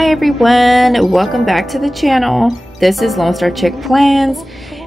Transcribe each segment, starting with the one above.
Hi everyone, welcome back to the channel. This is Lonestar Chic Plans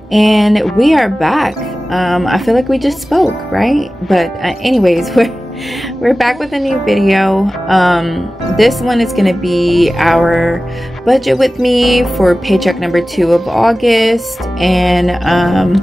and we are back. Um, I feel like we just spoke, right? But uh, anyways, we're, we're back with a new video. Um, this one is going to be our budget with me for paycheck number two of August. And um,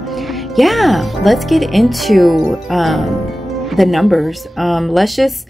yeah, let's get into um, the numbers. Um, let's just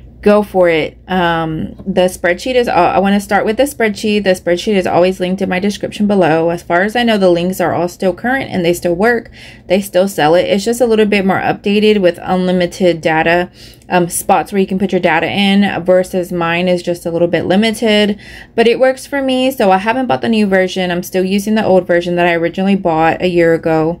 go for it. Um, the spreadsheet is, uh, I want to start with the spreadsheet. The spreadsheet is always linked in my description below. As far as I know, the links are all still current and they still work. They still sell it. It's just a little bit more updated with unlimited data um, spots where you can put your data in versus mine is just a little bit limited, but it works for me. So I haven't bought the new version. I'm still using the old version that I originally bought a year ago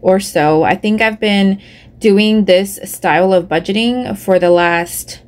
or so. I think I've been doing this style of budgeting for the last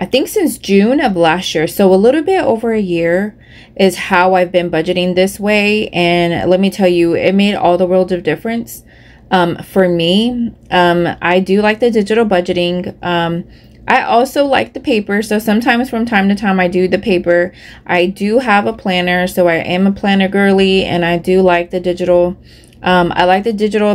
I think since June of last year. So a little bit over a year is how I've been budgeting this way. And let me tell you, it made all the world of difference. Um, for me, um, I do like the digital budgeting. Um, I also like the paper. So sometimes from time to time I do the paper. I do have a planner. So I am a planner girly and I do like the digital um, I like the digital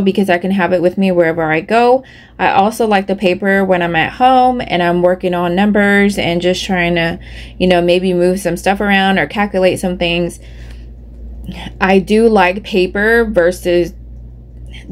because I can have it with me wherever I go. I also like the paper when I'm at home and I'm working on numbers and just trying to, you know, maybe move some stuff around or calculate some things. I do like paper versus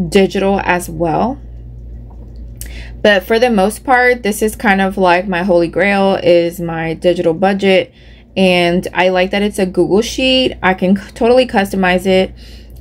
digital as well. But for the most part, this is kind of like my holy grail is my digital budget. And I like that it's a Google Sheet. I can totally customize it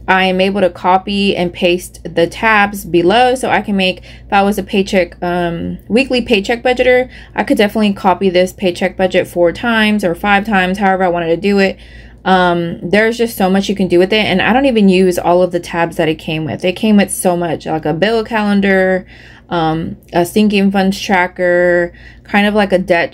I am able to copy and paste the tabs below so I can make if I was a paycheck um, weekly paycheck budgeter I could definitely copy this paycheck budget four times or five times however I wanted to do it. Um, there's just so much you can do with it and I don't even use all of the tabs that it came with. It came with so much like a bill calendar um, a sinking funds tracker kind of like a debt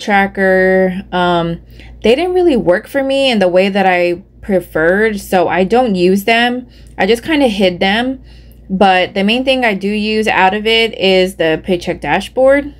tracker. Um, they didn't really work for me in the way that I preferred, so I don't use them. I just kind of hid them. But the main thing I do use out of it is the paycheck dashboard.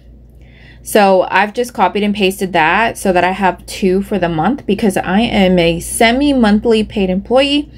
So I've just copied and pasted that so that I have two for the month because I am a semi-monthly paid employee.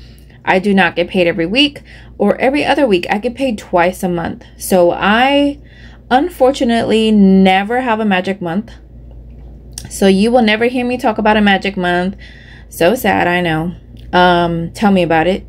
I do not get paid every week or every other week. I get paid twice a month. So I unfortunately never have a magic month. So you will never hear me talk about a magic month. So sad, I know. Um, tell me about it.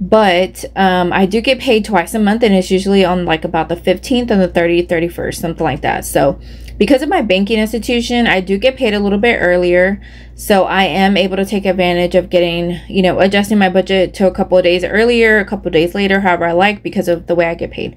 But um, I do get paid twice a month, and it's usually on like about the 15th and the 30th, 31st, something like that. So, because of my banking institution, I do get paid a little bit earlier. So, I am able to take advantage of getting, you know, adjusting my budget to a couple of days earlier, a couple of days later, however I like, because of the way I get paid.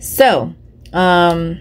So, um,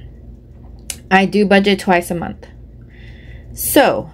I do budget twice a month. So,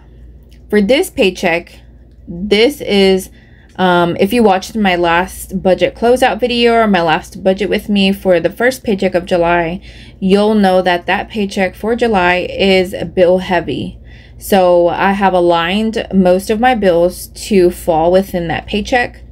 for this paycheck, this is um, if you watched my last budget closeout video or my last budget with me for the first paycheck of July, you'll know that that paycheck for July is bill heavy. So I have aligned most of my bills to fall within that paycheck.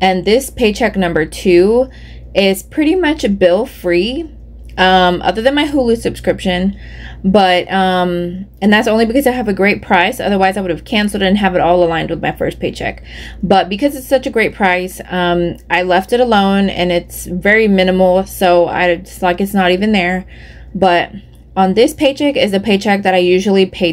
And this paycheck number two is pretty much bill free um, other than my Hulu subscription. But, um, and that's only because I have a great price. Otherwise, I would have canceled and have it all aligned with my first paycheck. But because it's such a great price, um, I left it alone and it's very minimal. So I, it's like it's not even there. But on this paycheck is a paycheck that I usually pay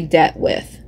debt with.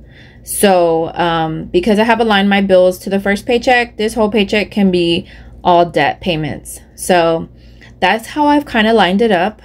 So, um, because I have aligned my bills to the first paycheck, this whole paycheck can be all debt payments. So, that's how I've kind of lined it up.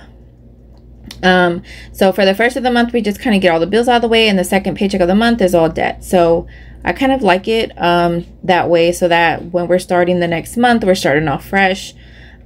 Um, so for the first of the month, we just kind of get all the bills out of the way, and the second paycheck of the month is all debt. So I kind of like it um, that way so that when we're starting the next month, we're starting off fresh.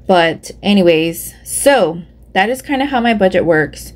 But anyways, so that is kind of how my budget works.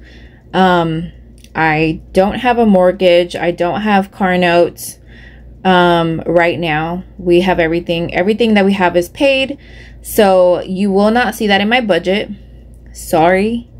Um, I don't have a mortgage. I don't have car notes um, right now. We have everything. Everything that we have is paid. So you will not see that in my budget. Sorry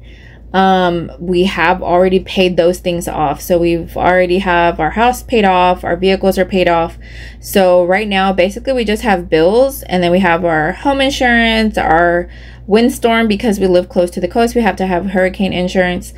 um we have already paid those things off. So we've already have our house paid off our vehicles are paid off. So right now basically we just have bills and then we have our home insurance our windstorm because we live close to the coast we have to have hurricane insurance.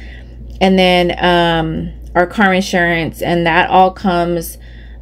And then um our car insurance and that all comes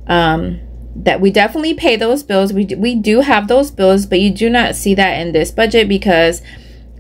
um that we definitely pay those bills. We, we do have those bills, but you do not see that in this budget because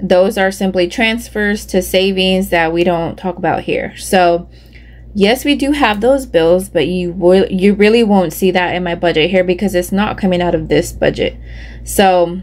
those are simply transfers to savings that we don't talk about here. So yes, we do have those bills, but you will you really won't see that in my budget here because it's not coming out of this budget. So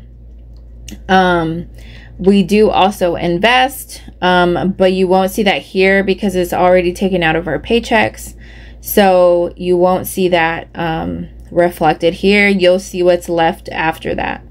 um we do also invest, um, but you won't see that here because it's already taken out of our paychecks. So you won't see that um, reflected here. You'll see what's left after that.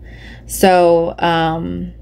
So um,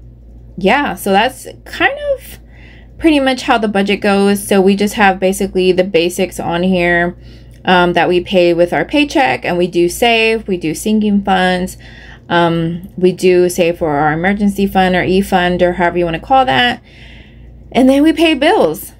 yeah, so that's kind of pretty much how the budget goes. So we just have basically the basics on here um, that we pay with our paycheck and we do save, we do sinking funds. Um, we do save for our emergency fund or e-fund or however you want to call that. And then we pay bills.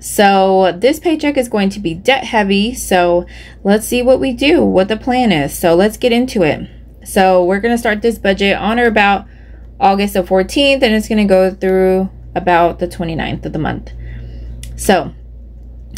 So this paycheck is going to be debt heavy. So let's see what we do, what the plan is. So let's get into it. So we're going to start this budget on or about August the 14th and it's going to go through about the 29th of the month. So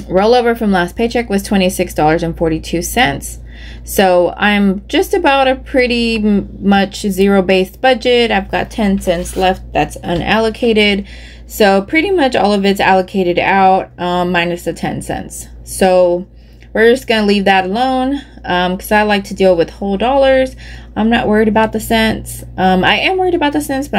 rollover from last paycheck was $26.42. So I'm just about a pretty much zero based budget. I've got 10 cents left that's unallocated. So pretty much all of it's allocated out um, minus the 10 cents. So we're just going to leave that alone because um, I like to deal with whole dollars. I'm not worried about the cents. Um, I am worried about the cents, but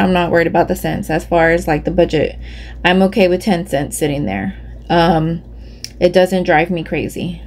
I'm not worried about the cents as far as like the budget. I'm okay with 10 cents sitting there. Um, it doesn't drive me crazy.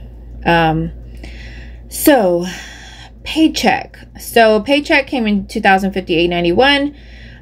Um, so, paycheck. So, paycheck came in 2058.91.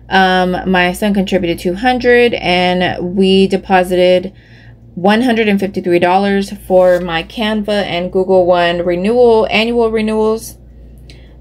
Um, my son contributed 200 and we deposited $153 for my Canva and Google One renewal, annual renewals.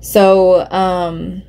So, um,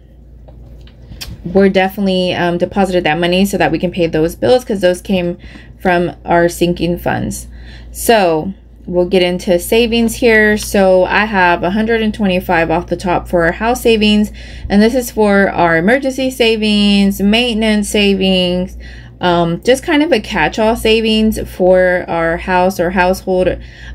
we're definitely um, deposited that money so that we can pay those bills because those came from our sinking funds. So, we'll get into savings here. So I have 125 off the top for our house savings, and this is for our emergency savings, maintenance savings, um, just kind of a catch-all savings for our house or household,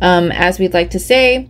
um, as we'd like to say.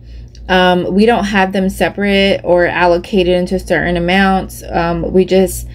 Um, we don't have them separate or allocated into certain amounts. Um, we just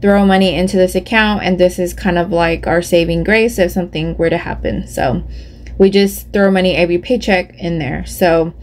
throw money into this account, and this is kind of like our saving grace if something were to happen. So we just throw money every paycheck in there. So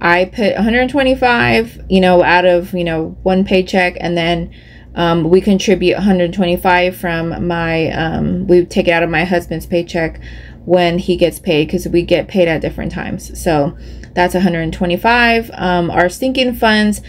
I put 125, you know, out of, you know, one paycheck and then um, we contribute 125 from my, um, we take it out of my husband's paycheck when he gets paid because we get paid at different times. So that's 125. Um, our sinking funds,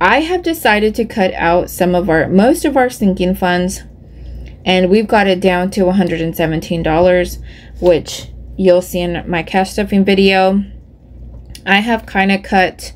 I have decided to cut out some of our, most of our sinking funds and we've got it down to $117, which you'll see in my cash stuffing video. I have kind of cut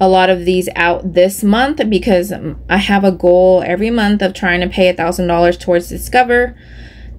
a lot of these out this month because I have a goal every month of trying to pay a thousand dollars towards Discover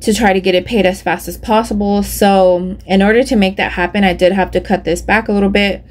to try to get it paid as fast as possible. So in order to make that happen, I did have to cut this back a little bit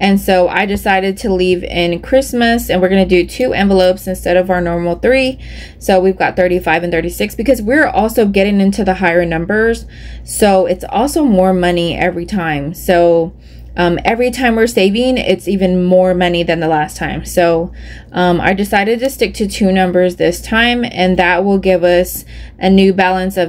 and so I decided to leave in Christmas and we're going to do two envelopes instead of our normal three. So we've got 35 and 36 because we're also getting into the higher numbers. So it's also more money every time. So um, every time we're saving, it's even more money than the last time. So um, I decided to stick to two numbers this time, and that will give us a new balance of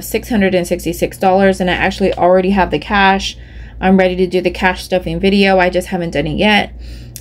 $666. And I actually already have the cash I'm ready to do the cash stuffing video. I just haven't done it yet.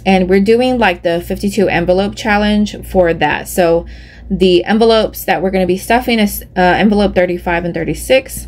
And we're doing like the 52 envelope challenge for that. So the envelopes that we're going to be stuffing is uh, envelope 35 and 36.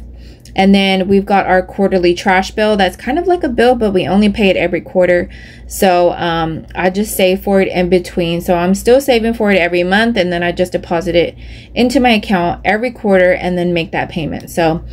And then we've got our quarterly trash bill. That's kind of like a bill, but we only pay it every quarter. So um, I just save for it in between. So I'm still saving for it every month. And then I just deposit it into my account every quarter and then make that payment. So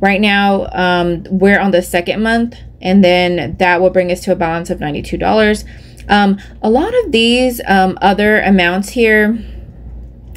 right now um, we're on the second month and then that will bring us to a balance of $92. Um, a lot of these um, other amounts here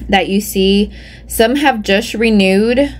that you see, some have just renewed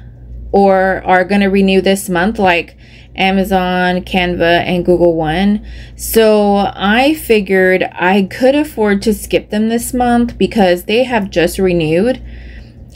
or are going to renew this month, like Amazon, Canva, and Google One. So I figured I could afford to skip them this month because they have just renewed.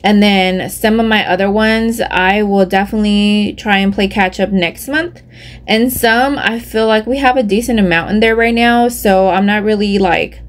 And then some of my other ones, I will definitely try and play catch up next month. And some, I feel like we have a decent amount in there right now. So I'm not really like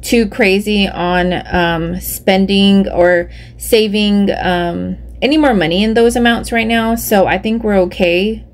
too crazy on um, spending or saving um, any more money in those amounts right now. So I think we're okay.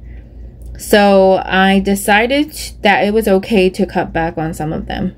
So I decided that it was okay to cut back on some of them.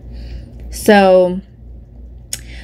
So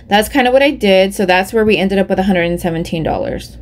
that's kind of what I did. So that's where we ended up with $117.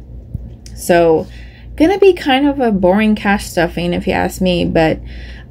So gonna be kind of a boring cash stuffing if you ask me, but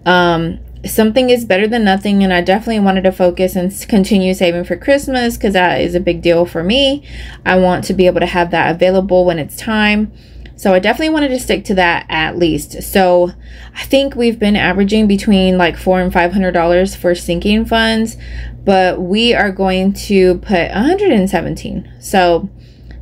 um, something is better than nothing and i definitely wanted to focus and continue saving for christmas because that is a big deal for me. I want to be able to have that available when it's time. So i definitely wanted to stick to that at least. So i think we've been averaging between like four and five hundred dollars for sinking funds but we are going to put 117 so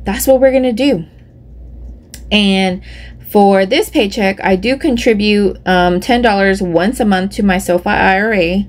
that's what we're going to do. And for this paycheck, I do contribute um, $10 once a month to my SoFi IRA.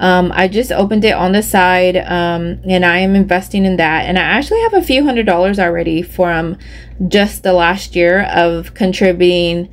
Um, I just opened it on the side um, and I am investing in that. And I actually have a few hundred dollars already from just the last year of contributing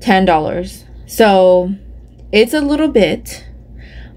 $10. So it's a little bit,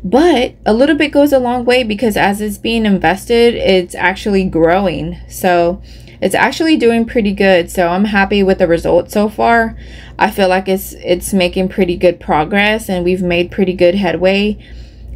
but a little bit goes a long way because as it's being invested, it's actually growing. So it's actually doing pretty good. So I'm happy with the results so far. I feel like it's it's making pretty good progress and we've made pretty good headway.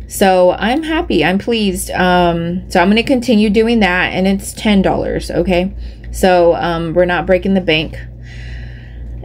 So I'm happy. I'm pleased. Um, so I'm going to continue doing that and it's $10, okay? So um, we're not breaking the bank.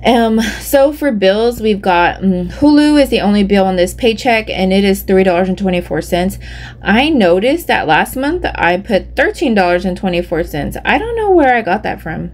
Um, so for bills, we've got um, Hulu is the only bill on this paycheck, and it is three dollars and twenty four cents. I noticed that last month I put thirteen dollars and twenty four cents. I don't know where I got that from.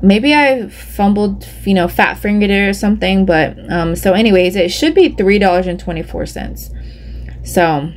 Maybe I fumbled, you know, fat fingered it or something. But um, so anyways, it should be three dollars and twenty four cents. So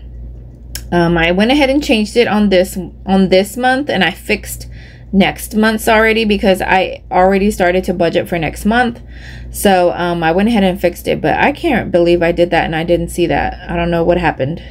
um, I went ahead and changed it on this on this month, and I fixed next month's already because I already started to budget for next month. So um, I went ahead and fixed it, but I can't believe I did that and I didn't see that. I don't know what happened.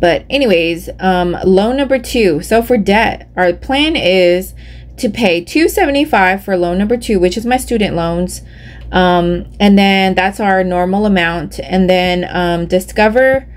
But anyways, um, loan number two. So for debt, our plan is to pay 275 for loan number two, which is my student loans. Um, and then that's our normal amount. And then um, Discover,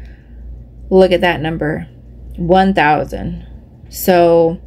look at that number, 1,000. So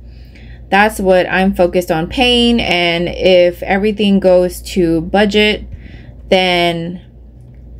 that's what I'm focused on paying. And if everything goes to budget, then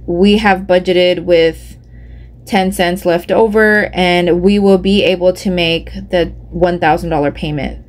we have budgeted with 10 cents left over and we will be able to make the $1,000 payment.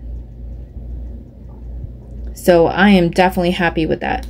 So I am definitely happy with that.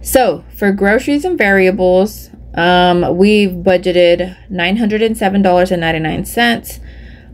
So for groceries and variables, um, we've budgeted $907.99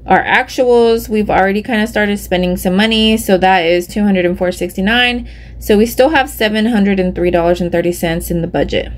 our actuals we've already kind of started spending some money so that is 204.69 so we still have $703.30 in the budget.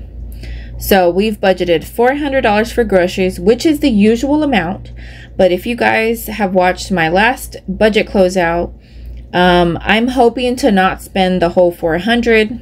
So we've budgeted $400 for groceries which is the usual amount. But if you guys have watched my last budget closeout um, I'm hoping to not spend the whole 400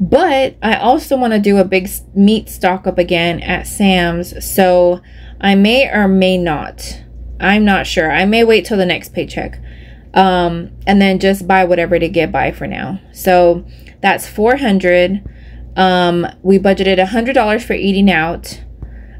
but I also want to do a big meat stock up again at Sam's so I may or may not I'm not sure. I may wait till the next paycheck. Um, and then just buy whatever to get by for now. So that's 400. Um, we budgeted $100 for eating out,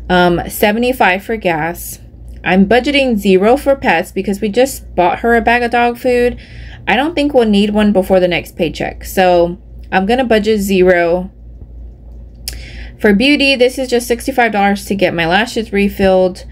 um, 75 for gas. I'm budgeting zero for pets because we just bought her a bag of dog food. I don't think we'll need one before the next paycheck. So I'm going to budget zero. For beauty, this is just $65 to get my lashes refilled.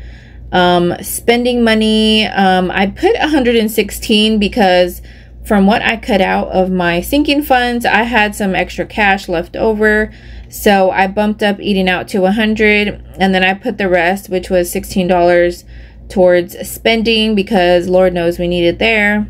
Um, spending money, um, I put 116 because from what I cut out of my sinking funds, I had some extra cash left over. So I bumped up eating out to 100 and then I put the rest, which was $16 towards spending because Lord knows we need it there.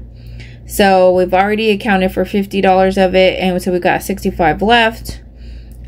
So we've already accounted for $50 of it and so we got 65 left.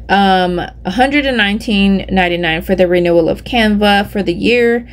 Um 119.99 for the renewal of Canva for the year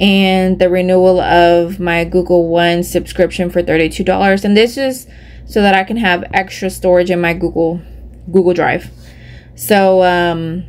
and the renewal of my Google One subscription for $32. And this is so that I can have extra storage in my Google Google Drive. So um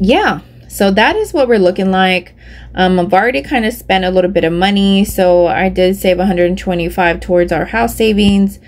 yeah, so that is what we're looking like. Um, I've already kind of spent a little bit of money, so I did save 125 towards our house savings.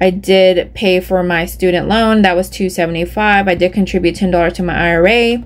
I did pay for my student loan, that was 275. I did contribute $10 to my IRA.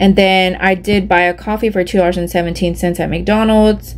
And then I did buy a coffee for $2.17 at McDonald's.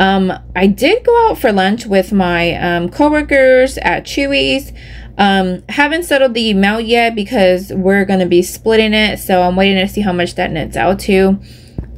Um, I did go out for lunch with my um, coworkers at Chuy's. Um, haven't settled the amount yet because we're going to be splitting it. So I'm waiting to see how much that nets out to.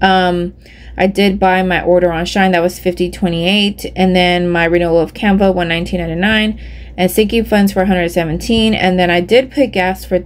Um, I did buy my order on Shein. That was 50.28, and then my renewal of Canva 119.99, and sinking funds for 117, and then I did put gas for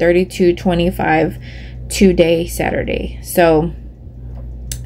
32.25 today Saturday. So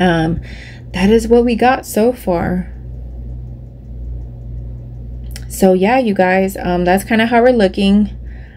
um, that is what we got so far. So yeah, you guys, um, that's kind of how we're looking.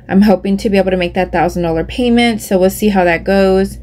I'm hoping to be able to make that thousand dollar payment. So we'll see how that goes.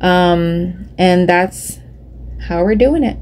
Um, and that's how we're doing it.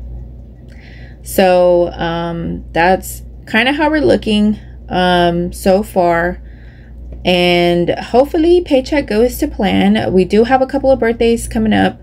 So um, that's kind of how we're looking um, so far. And hopefully, paycheck goes to plan. We do have a couple of birthdays coming up.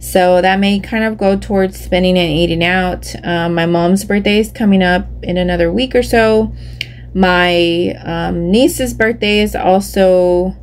So that may kind of go towards spending and eating out. Um, my mom's birthday is coming up in another week or so. My um, niece's birthday is also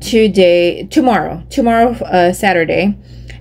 today, tomorrow, tomorrow, uh, Saturday.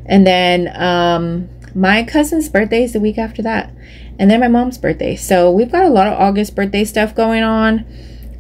And then um, my cousin's birthday is the week after that. And then my mom's birthday. So we've got a lot of August birthday stuff going on,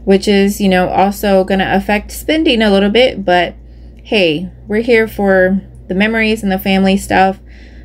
which is, you know, also going to affect spending a little bit. But hey, we're here for the memories and the family stuff.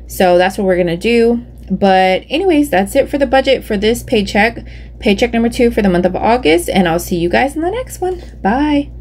So that's what we're going to do. But anyways, that's it for the budget for this paycheck. Paycheck number two for the month of August. And I'll see you guys in the next one. Bye.